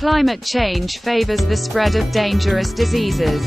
Climate change favors the spread of dangerous diseases.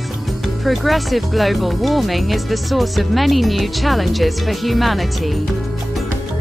Progressive global warming is the source of many new challenges for humanity.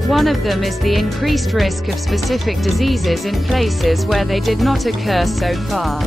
One of them is the increased risk of specific diseases in places where they did not occur so far.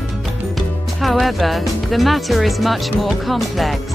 However, the matter is much more complex.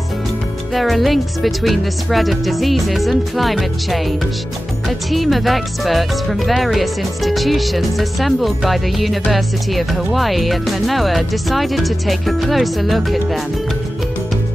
There are links between the spread of diseases and climate change. A team of experts from various institutions assembled by the University of Hawaii at Manoa decided to take a closer look at them.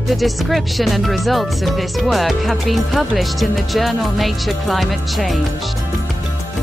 The description and results of this work have been published in the journal Nature Climate Change.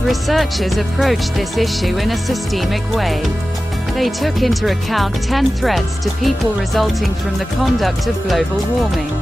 Researchers approached this issue in a systemic way. They took into account 10 threats to people resulting from the conduct of global warming.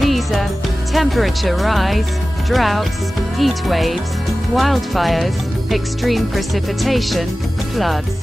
These are temperature rise, droughts, heat waves, wildfires, extreme precipitation, floods,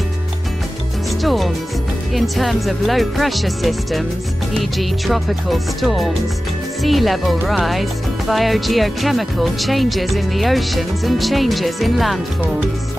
storms. In terms of low-pressure systems, e.g. tropical storms, sea level rise, biogeochemical changes in the oceans and changes in landforms.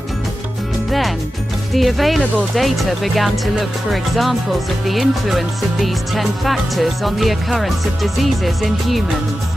Then, the available data began to look for examples of the influence of these 10 factors on the occurrence of diseases in humans.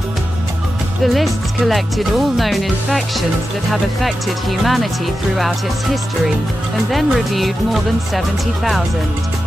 The lists collected all known infections that have affected humanity throughout its history, and then reviewed more than 70,000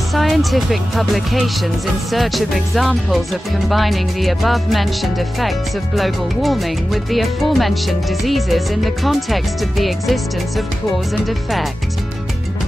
scientific publications in search of examples of combining the above-mentioned effects of global warming with the aforementioned diseases in the context of the existence of cause and effect.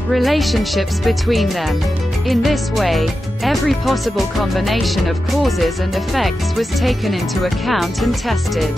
Relationships between them. In this way, every possible combination of causes and effects was taken into account and tested.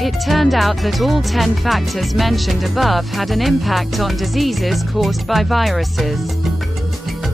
It turned out that all 10 factors mentioned above had an impact on diseases caused by viruses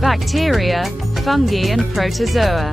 bacteria, fungi and protozoa.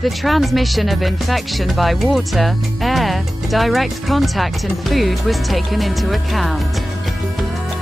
The transmission of infection by water, air, direct contact and food was taken into account.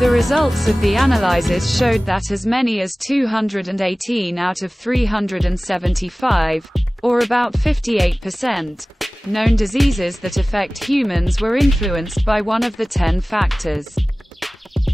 The results of the analyses showed that as many as 218 out of 375, or about 58%, known diseases that affect humans were influenced by one of the 10 factors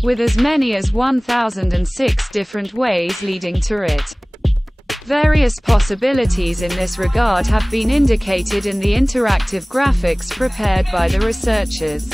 with as many as 1006 different ways leading to it. Various possibilities in this regard have been indicated in the interactive graphics prepared by the researchers.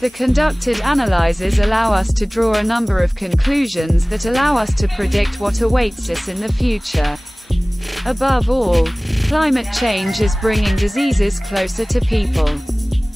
The conducted analyses allow us to draw a number of conclusions that allow us to predict what awaits us in the future. Above all, climate change is bringing diseases closer to people.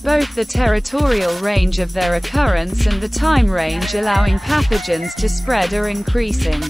Both the territorial range of their occurrence and the time range allowing pathogens to spread are increasing.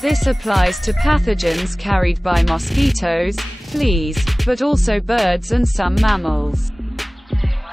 This applies to pathogens carried by mosquitoes, fleas, but also birds and some mammals.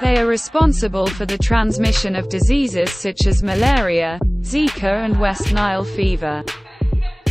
They are responsible for the transmission of diseases such as malaria, Zika and West Nile fever.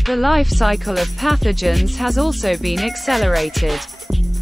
The life cycle of pathogens has also been accelerated.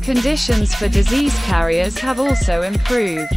Conditions for disease carriers have also improved.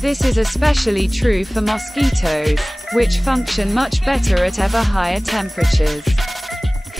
This is especially true for mosquitoes, which function much better at ever higher temperatures.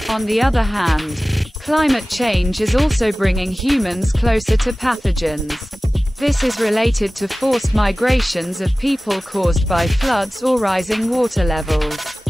On the other hand, climate change is also bringing humans closer to pathogens. This is related to forced migrations of people caused by floods or rising water levels.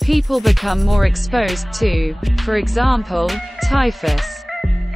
People become more exposed to, for example, typhus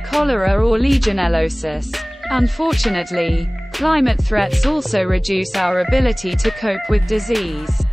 cholera or legionellosis. Unfortunately, climate threats also reduce our ability to cope with disease.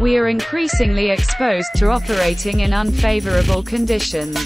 We are increasingly exposed to operating in unfavorable conditions,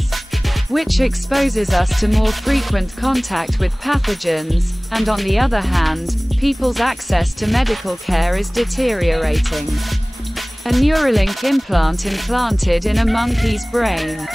which exposes us to more frequent contact with pathogens, and on the other hand, people's access to medical care is deteriorating. A Neuralink implant implanted in a monkey's brain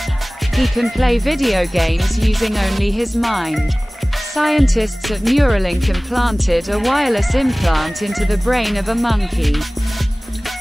he can play video games using only his mind. Scientists at Neuralink implanted a wireless implant into the brain of a monkey.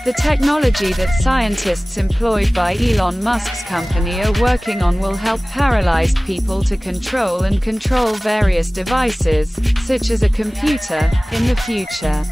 The technology that scientists employed by Elon Musk's company are working on will help paralyzed people to control and control various devices, such as a computer, in the future.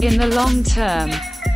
In the long term,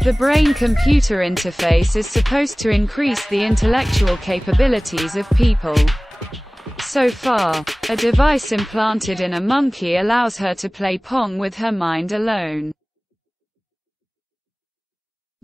the brain-computer interface is supposed to increase the intellectual capabilities of people. So far, a device implanted in a monkey allows her to play Pong with her mind alone.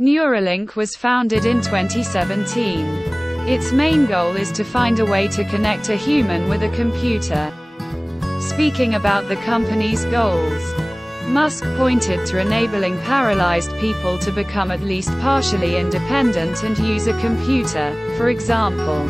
Neuralink was founded in 2017. Its main goal is to find a way to connect a human with a computer. Speaking about the company's goals, Musk pointed to enabling paralyzed people to become at least partially independent and use a computer, for example.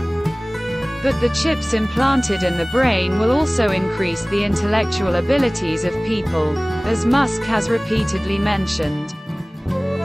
But the chips implanted in the brain will also increase the intellectual abilities of people, as Musk has repeatedly mentioned.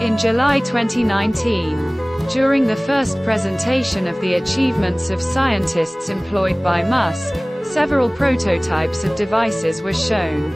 In July 2019, during the first presentation of the achievements of scientists employed by Musk, several prototypes of devices were shown,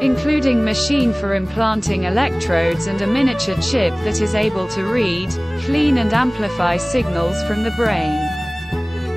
including machine for implanting electrodes and a miniature chip that is able to read, clean and amplify signals from the brain.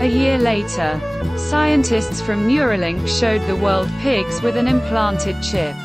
A year later, scientists from Neuralink showed the world pigs with an implanted chip.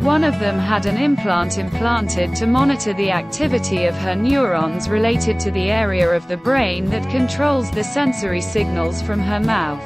One of them had an implant implanted to monitor the activity of her neurons related to the area of the brain that controls the sensory signals from her mouth.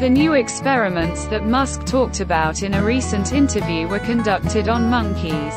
The new experiments that Musk talked about in a recent interview were conducted on monkeys.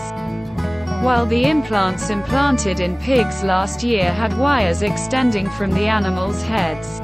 While the implants implanted in pigs last year had wires extending from the animals' heads.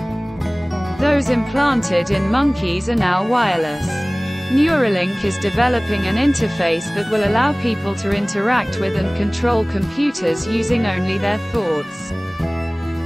Those implanted in monkeys are now wireless. Neuralink is developing an interface that will allow people to interact with and control computers using only their thoughts.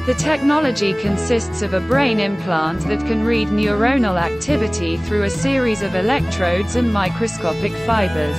The technology consists of a brain implant that can read neuronal activity through a series of electrodes and microscopic fibers.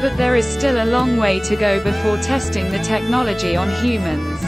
But there is still a long way to go before testing the technology on humans.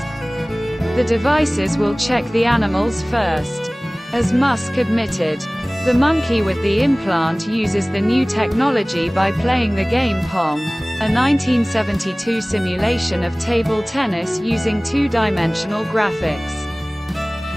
The devices will check the animals first. As Musk admitted, the monkey with the implant uses the new technology by playing the game Pong, a 1972 simulation of table tennis using two-dimensional graphics.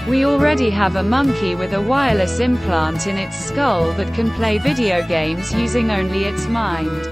We already have a monkey with a wireless implant in its skull that can play video games using only its mind.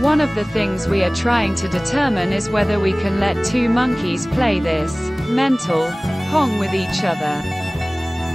One of the things we are trying to determine is whether we can let two monkeys play this mental Pong with each other.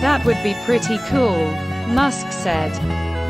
That would be pretty cool. Musk said.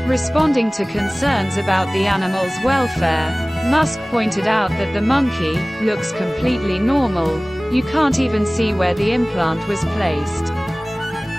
Responding to concerns about the animal's welfare, Musk pointed out that the monkey looks completely normal. You can't even see where the implant was placed.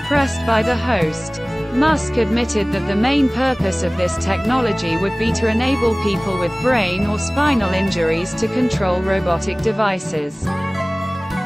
Pressed by the host, Musk admitted that the main purpose of this technology would be to enable people with brain or spinal injuries to control robotic devices.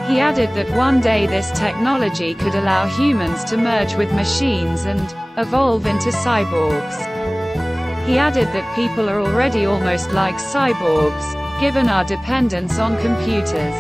He added that one day this technology could allow humans to merge with machines and evolve into cyborgs. He added that people are already almost like cyborgs, given our dependence on computers,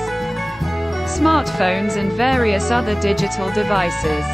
smartphones and various other digital devices.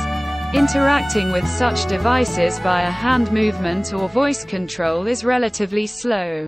Interacting with such devices via hand movement or voice control is relatively slow.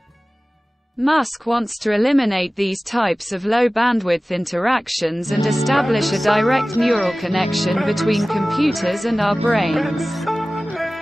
Musk wants to eliminate these types of low-bandwidth interactions and establish a direct neural connection between computers and our brains.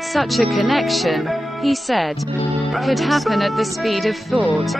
Such a connection, he said, could happen at the speed of thought.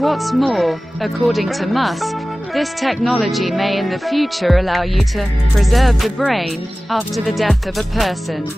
What's more, according to Musk, this technology may in the future allow you to preserve the brain after the death of a person.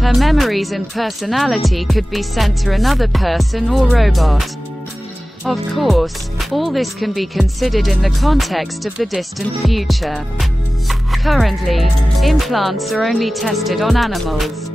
Her memories and personality could be sent to another person or robot. Of course, all this can be considered in the context of the distant future. Currently, implants are only tested on animals.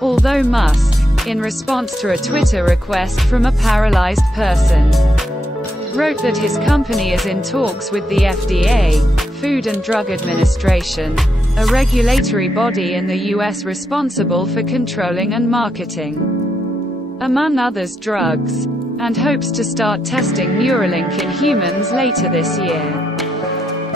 Although Musk, in response to a Twitter request from a paralyzed person, wrote that his company is in talks with the FDA, Food and Drug Administration, a regulatory body in the US responsible for controlling and marketing, among others drugs and hopes to start testing Neuralink in humans later this year.